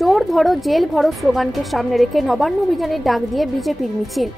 চোর ধরো, জেল ভরো স্লোগানকে সামনে রেখে নবান্ন অভিযানের ডাক দিয়ে বিজেপির মিছিল।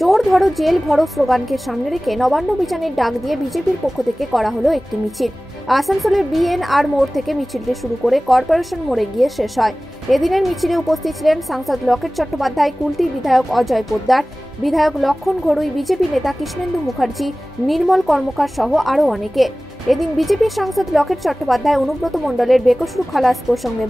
চোর ধরো, জেল ভরো স্লোগানকে সামনে রেখে নবান্ন অভিযানের ডাক দিয়ে বিজেপির পক্ষ থেকে করা হলো একটি মিছিল। আসানসোলের বিএনআর মোড় থেকে মিছিলটি শুরু করে কর্পোরেশন মোড়ে গিয়ে শেষ হয়। এদিনের মিছিলে উপস্থিত ছিলেন সাংসদ লকেট চট্টোপাধ্যায় কুলটির বিধায়ক অজয় পোদ্দার, বিধায়ক লক্ষণ ঘড়ুই বিজেপি নেতা কৃষ্ণেন্দু মুখার্জি, নির্মল কর্মকার সহ আরও অনেকে। এদিন বিজেপির সাংসদ লকেট চট্টোপাধ্যায় অনুব্রত মণ্ডলের বেকসুর খালাস প্রসঙ্গে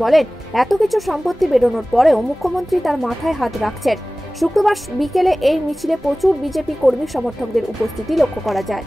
বলেন এত কিছু সম্পত্তি বেরোনোর পরেও মুখ্যমন্ত্রী তার মাথায় হাত রাখছেন। শুক্রবার বিকেলে এই মিছিলে প্রচুর বিজেপি কর্মী সমর্থকদের উপস্থিতি লক্ষ্য করা যায়।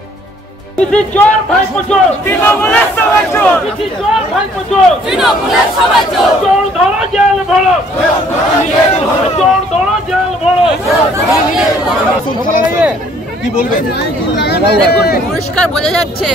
ধরো জেল ভরো চোর ধরো জেল ভরো কি বলবেন? বোঝা যাচ্ছে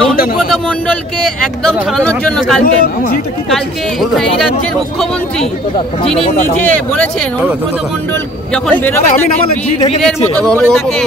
অনুব্রত একদম ছড়ানোর জন্য কালকে কালকে এই রাজ্যের মুখ্যমন্ত্রী যিনি নিজে বলেছেন অনুব্রত যখন বেরোবে তাকে বীরের মতন করে তাকে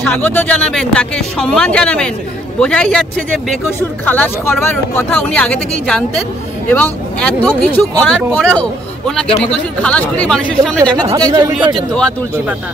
স্বাগত জানাবেন তাকে সম্মান জানাবেন। বোঝাই যাচ্ছে যে বেকসুর খালাস করবার কথা উনি আগে থেকেই জানতেন এবং এত কিছু করার পরেও ওনাকে বেকসুর খালাস করে মানুষের সামনে দেখাতে চাইছে উনি হচ্ছে ধোয়া তুলসী পাতা।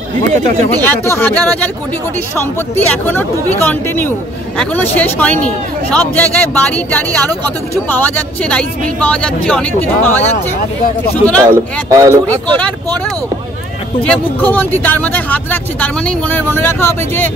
এত হাজার হাজার কোটি কোটি সম্পত্তি এখনও টু বি কন্টিনিউ এখনও শেষ হয়নি। সব জায়গায় বাড়ি টাড়ি আরও কত কিছু পাওয়া যাচ্ছে রাইস মিল পাওয়া যাচ্ছে অনেক কিছু পাওয়া যাচ্ছে। সুতরাং এত চুরি করার পরেও যে মুখ্যমন্ত্রী তার মাথায় হাত রাখছে তার মানেই মনে মনে রাখা হবে যে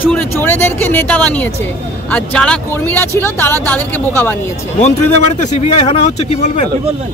চোর- চোরেদেরকে নেতা বানিয়েছে। আর যারা কর্মীরা ছিল তারা তাদেরকে বোকা বানিয়েছে। মন্ত্রীদের বাড়িতে সিবিআই হানা হচ্ছে কি বলবেন?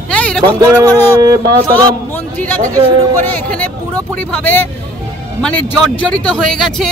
হ্যাঁ এরকম সব মন্ত্রীরা থেকে শুরু করে এখানে পুরোপুরি ভাবে মানে জর্জরিত হয়ে গেছে।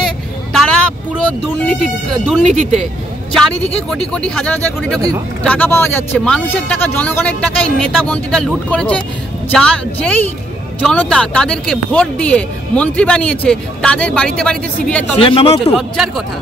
তারা পুরো দুর্নীতি দুর্নীতিতে। চারিদিকে কোটি কোটি হাজার হাজার কোটি কোটি টাকা পাওয়া যাচ্ছে। মানুষের টাকা জনগণের টাকা এই নেতা মন্ত্রীরা লুট করেছে। যা যেই জনতা তাদেরকে ভোট দিয়ে মন্ত্রী বানিয়েছে তাদের বাড়িতে বাড়িতে সিবিআই তল্লাশি লজ্জার কথা।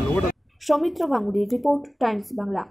সৌমিত্র গাঙ্গুলির রিপোর্ট টাইমস বাংলা।